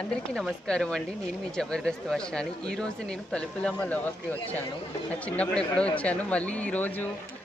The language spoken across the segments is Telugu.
అందరికీ నమస్కారం అండి. నేను మీ జబర్దస్త్ వర్షాన్ని ఈరోజు నేను తలుపులమ్మ లోవకి వచ్చాను. నా చిన్నప్పుడు ఎప్పుడో వచ్చాను. మళ్ళీ ఈరోజు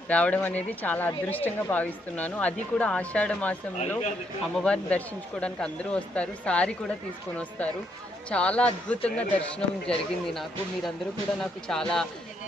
రావడం అనేది చాలా అదృష్టంగా భావిస్తున్నాను. అది కూడా ఆషాఢ మాసంలో అమ్మవారిని దర్శించుకోవడానికి అందరూ వస్తారు. సారీ కూడా తీసుకొని వస్తారు. చాలా అద్భుతంగా దర్శనం జరిగింది నాకు. మీరందరూ కూడా నాకు చాలా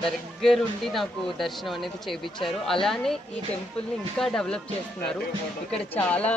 దగ్గరుండి నాకు దర్శనం అనేది చేపించారు. అలానే ఈ టెంపుల్ని ఇంకా డెవలప్ చేస్తున్నారు. ఇక్కడ చాలా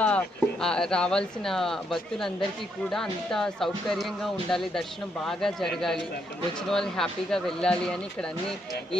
రావాల్సిన భక్తులందరికీ కూడా అంత సౌకర్యంగా ఉండాలి దర్శనం బాగా జరగాలి వచ్చిన వాళ్ళు హ్యాపీగా వెళ్ళాలి అని ఇక్కడ అన్ని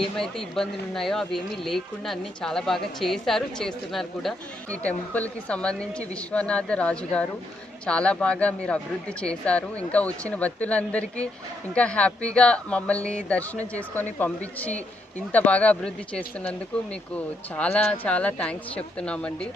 ఏమైతే ఇబ్బందులు ఉన్నాయో అవి ఏమీ లేకుండా అన్ని చాలా బాగా చేశారు చేస్తున్నారు కూడా. ఈ టెంపుల్కి సంబంధించి విశ్వనాథ రాజు గారు చాలా బాగా మీరు అభివృద్ధి చేశారు. ఇంకా వచ్చి వచ్చిన భక్తులందరికీ ఇంకా హ్యాపీగా మమ్మల్ని దర్శనం చేసుకొని పంపించి ఇంత బాగా అభివృద్ధి చేస్తున్నందుకు మీకు చాలా చాలా థ్యాంక్స్ చెప్తున్నామండి.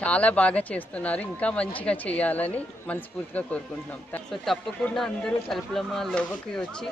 చాలా బాగా చేస్తున్నారు. ఇంకా మంచిగా చేయాలని మనస్ఫూర్తిగా కోరుకుంటున్నాం. సో తప్పకుండా అందరూ తలుపులమ్మ లోవకి వచ్చి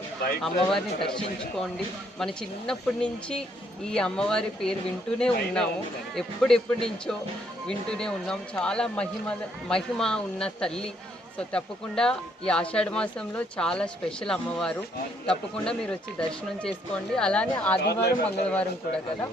అమ్మవారిని దర్శించుకోండి. మన చిన్నప్పటి నుంచి ఈ అమ్మవారి పేరు వింటూనే ఉన్నాము. ఎప్పుడెప్పటి నుంచో వింటూనే ఉన్నాం చాలా మహిమ మహిమ ఉన్న తల్లి సో తప్పకుండా ఈ ఆషాఢ మాసంలో చాలా స్పెషల్ అమ్మవారు. తప్పకుండా మీరు వచ్చి దర్శనం చేసుకోండి. అలానే ఆదివారం మంగళవారం కూడా కదా?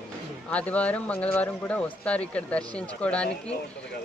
ఆదివారం మంగళవారం కూడా వస్తారు ఇక్కడ దర్శించుకోవడానికి.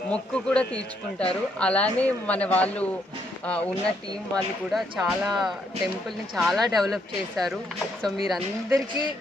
మొక్కు కూడా తీర్చుకుంటారు. అలానే మన వాళ్ళు ఉన్న టీం వాళ్ళు కూడా చాలా టెంపుల్ని చాలా డెవలప్ చేశారు. సో మీరందరికీ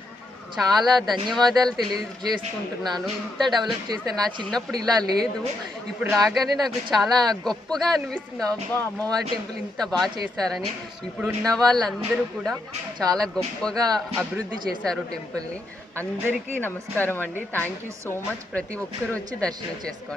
చాలా ధన్యవాదాలు తెలియజేసుకుంటున్నాను ఇంత డెవలప్ చేస్తే నా చిన్నప్పుడు ఇలా లేదు. ఇప్పుడు రాగానే నాకు చాలా గొప్పగా అనిపిస్తుంది. అబ్బా అమ్మవారి టెంపుల్ ఇంత బాగా చేశారని. ఇప్పుడు ఉన్న వాళ్ళందరూ కూడా చాలా గొప్పగా అభివృద్ధి చేశారు టెంపుల్ని. అందరికీ నమస్కారం అండి. థ్యాంక్ యూ సో మచ్ ప్రతి ఒక్కరూ వచ్చి దర్శనం చేసుకోండి.